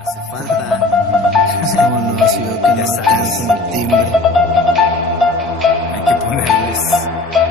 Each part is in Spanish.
Hace falta. Es como no, si veo que no alcanzan el timbre. Hay que ponerles.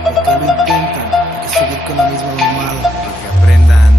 ¿Por qué lo intentan? Hay que seguir con la misma mamada. Para que aprendan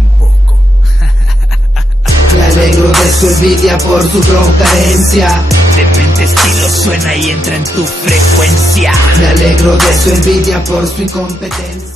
un poco. Me alegro de su envidia por su bronca herencia. Demente estilo suena y entra en tu frecuencia. Me alegro de su envidia por su incompetencia.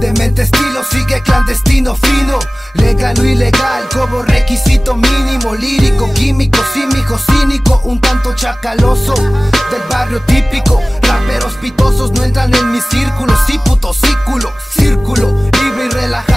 Demente estilo sigue clandestino fino. Legal o ilegal como requisito mínimo. Lírico, químico, símico, cínico Un tanto chacaloso. Del barrio típico Raperos pitosos no entran en mi círculo. Sí puto círculo, círculo Libre y relajado,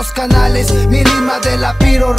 los canales Mi rima de la piro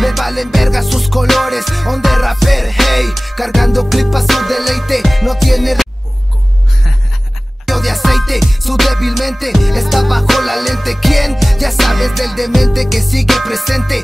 Me valen verga sus colores On the rapper, hey Cargando clip a su deleite No tiene de aceite, su débilmente está bajo la lente. ¿Quién? Ya sabes del demente que sigue presente.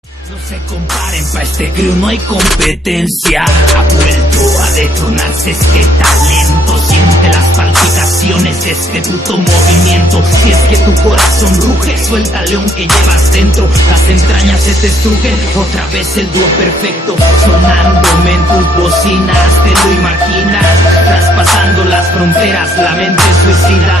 No se comparen, pa' este crew no hay competencia. Ha vuelto a detonarse este talento. Siente las palpitaciones de este puto movimiento. Si es que tu corazón ruge, suelta al león que llevas dentro. Las entrañas se te estrujen, otra vez el dúo perfecto. Sonándome en tus bocinas, te lo imaginas. Traspasando las fronteras, la mente suicida.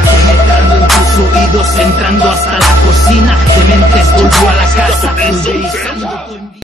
Penetrando en oídos, entrando hasta la cocina. Dementes volvió a la casa, pulverizando tu envidia.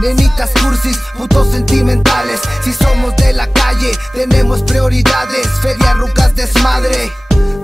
Nenitas cursis, putos sentimentales. Si somos de la calle, tenemos prioridades. Feria rucas desmadre.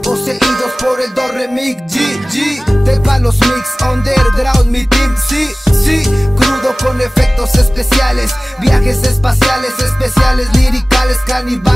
Poseídos por el do remix G, G De palos mix, underground, mi team, sí, sí Crudo con efectos especiales Viajes espaciales, especiales, liricales Canibales,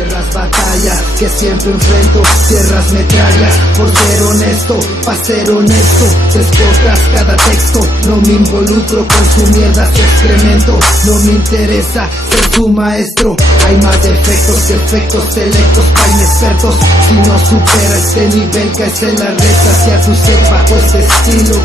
Tierras batallas que siempre enfrento, tierras metrallas. Por ser honesto, pa' ser honesto, despotas cada texto, no me involucro con su mierda, su excremento, no me interesa ser tu maestro, hay más defectos que efectos selectos pa' inexpertos, si no supera este nivel caes en la red hacia tu set bajo este estilo,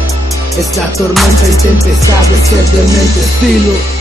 es la tormenta y tempestad, es el demente estilo.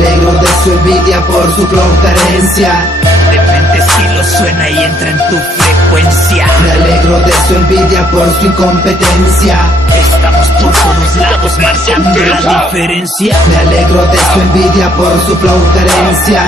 Me alegro de su envidia por su flow carencia. Demente estilo suena y entra en tu frecuencia. Me alegro de su envidia por su incompetencia. Estamos por todos lados marcando la diferencia. Me alegro de su envidia por su flow carencia.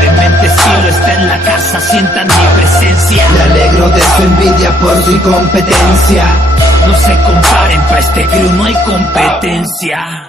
Demente estilo está en la casa, sientan mi presencia. Me alegro de su envidia por su incompetencia. No se comparen, pa' este crew no hay competencia.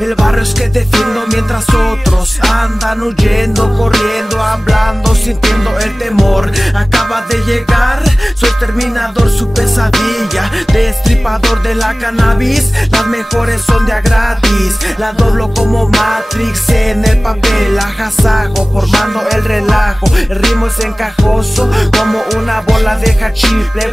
El barrio es que defiendo mientras otros andan huyendo, corriendo, hablando, sintiendo el temor. Acaba de llegar su exterminador, su pesadilla, destripador de la cannabis. Las mejores son de a gratis, la doblo como Matrix en el papel, ajasajo, formando el relajo. El ritmo es encajoso como una bola de hachiple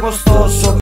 gostoso.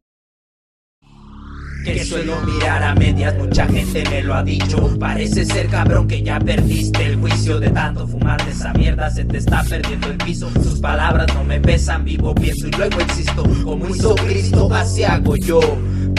Que suelo mirar a medias, mucha gente me lo ha dicho. Parece ser cabrón que ya perdiste el juicio de tanto fumar de esa mierda, se te está perdiendo el piso. Sus palabras no me pesan, vivo, pienso y luego existo. Como hizo Cristo, así hago yo.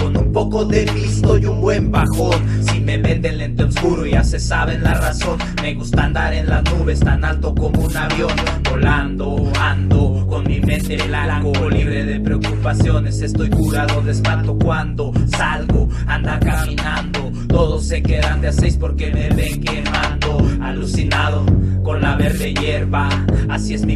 Con un poco de visto y un buen bajón. Si me venden lente oscuro, ya se saben la razón. Me gusta andar en las nubes tan alto como un avión. Volando, ando con mi mente blanco, libre de preocupaciones. Estoy curado de espanto cuando salgo, anda caminando. Todos se quedan de a seis porque me ven quemando. Alucinado con la verde hierba. Así es mi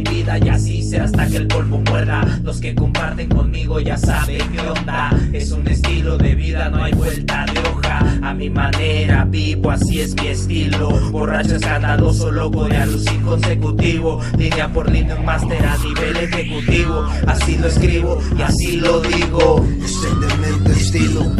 vida y así será hasta que el polvo muerda. Los que comparten conmigo ya saben qué onda. Es un estilo de vida, no hay vuelta de hoja. A mi manera vivo, así es mi estilo. Borracho escandaloso, loco de alucin consecutivo. Línea por línea, un máster a nivel ejecutivo. Así lo escribo y así lo digo. Es el demente estilo.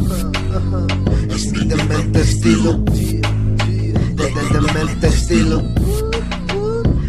Es mi demente estilo. De de demente estilo.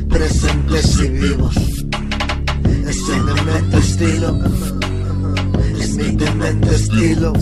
Presentes y vivos. Es el demente estilo. Es mi demente estilo,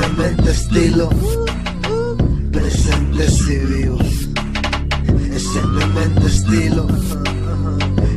demente estilo, presentes y vivos. Es estilo,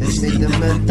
es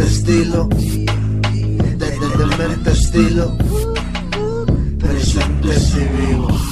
estilo, de, de demente estilo, presentes y vivos.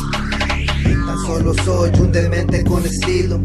Tan solo soy un demente con estilo.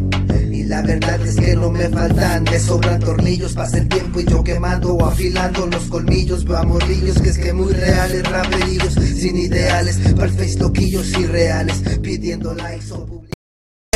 La verdad es que no me faltan, me sobran tornillos. Pasa el tiempo y yo quemando o afilando los colmillos. Veo a morrillos que es que muy reales, raperidos, sin ideales. Face loquillos irreales, pidiendo likes o publi-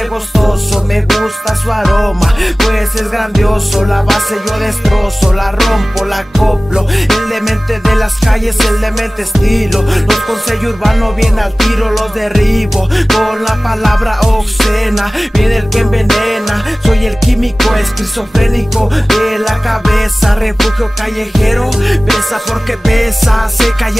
gustoso, me gusta su aroma, pues es grandioso, la base yo destrozo, la rompo, la coplo, el demente de las calles, el demente estilo, los consejos urbanos viene al tiro, los derribo, con la palabra obscena, viene el que envenena, soy el químico esquizofrénico de la cabeza, refugio callejero, pesa porque pesa, se cae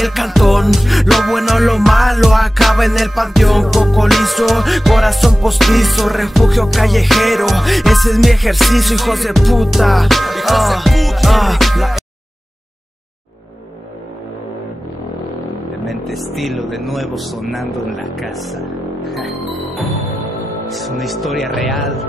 el cantón, lo bueno, lo malo, acaba en el panteón, coco liso, corazón postizo, refugio callejero, ese es mi ejercicio, hijos de puta. Ah, ah, Demente estilo de nuevo sonando en la casa. Es una historia real.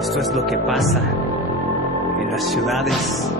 Esto es lo que pasa en las ciudades,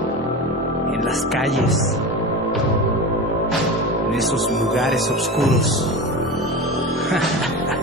en las calles, en esos lugares oscuros.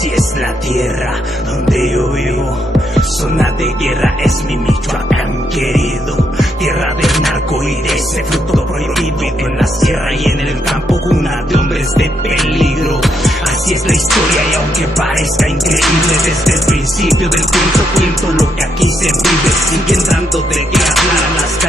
Así es la tierra donde yo vivo. Zona de guerra es mi Michoacán querido. Tierra del narco y de ese fruto prohibido. En la sierra y en el campo, cuna de hombres de peligro. Así es la historia y aunque parezca increíble desde el principio del cuento, cuento lo que aquí se vive. Sigue entrando de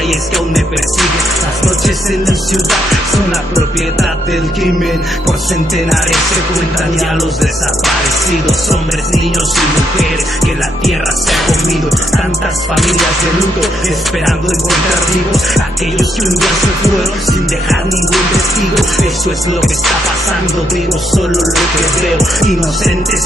calles que aún me persiguen. Las noches en la ciudad son la propiedad del crimen. Por centenares se cuentan ya los desaparecidos, hombres, niños y mujeres que la tierra se ha comido. Tantas familias de luto esperando encontrar vivos aquellos que un día se fueron sin dejar ningún testigo. Eso es lo que está pasando, digo solo lo que veo. Inocentes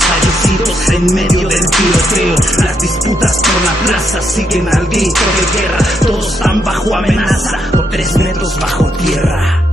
fallecidos en medio del tiroteo. Las disputas por la plaza siguen al grito de guerra. Todos están bajo amenaza o tres metros bajo tierra.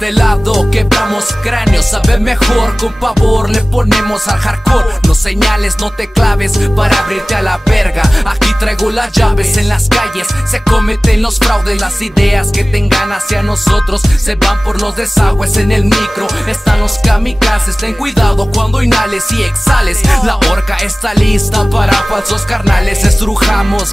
Este lado quebramos cráneos, sabe mejor, con pavor le ponemos al hardcore. No señales, no te claves para abrirte a la verga. Aquí traigo las llaves en las calles, se cometen los fraudes. Las ideas que tengan hacia nosotros se van por los desagües en el micro. Están los kamikazes, ten cuidado cuando inhales y exhales. La horca está lista para falsos carnales. Estrujamos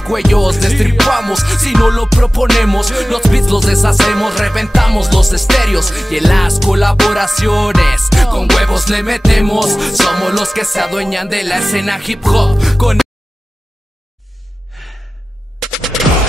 cuellos, destripamos si no lo proponemos. Los beats los deshacemos, reventamos los estéreos y en las colaboraciones con huevos le metemos. Somos los que se adueñan de la escena hip hop. Con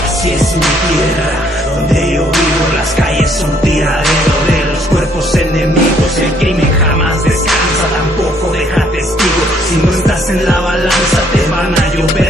Así es mi tierra, donde yo vivo, las calles son tiradero de los cuerpos enemigos. El crimen jamás descansa, tampoco deja testigo. Si no estás en la balanza, te van a llover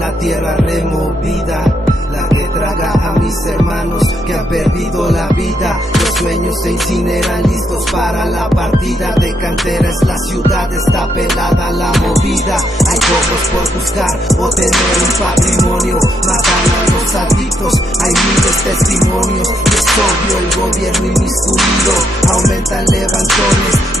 la tierra removida, la que traga a mis hermanos que han perdido la vida. Los sueños se incineran listos para la partida de canteras. La ciudad está pelada, la movida. Hay pocos por buscar o tener un patrimonio. Matan a los adictos, hay miles de testimonios. Es obvio el gobierno inmiscuido. Aumentan levantones,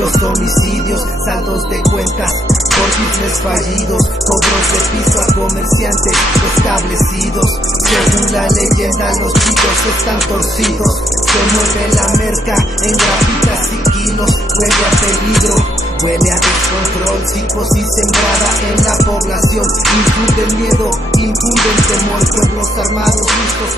los homicidios, saldos de cuentas por business fallidos, cobros de piso a comerciantes establecidos. Según la leyenda, los chicos están torcidos. Se mueve la merca en grafitas y kilos, huele a peligro. Huele a descontrol, psicosis sembrada en la población. Infunden miedo, infunden temor, pueblos armados listos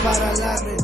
para la revolución.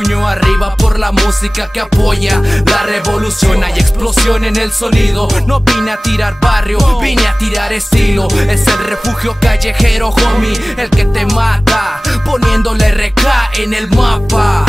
Puño arriba por la música que apoya la revolución. Hay explosión en el sonido. No vine a tirar barrio, vine a tirar estilo. Es el refugio callejero, homie, el que te mata. Poniéndole RK en el mapa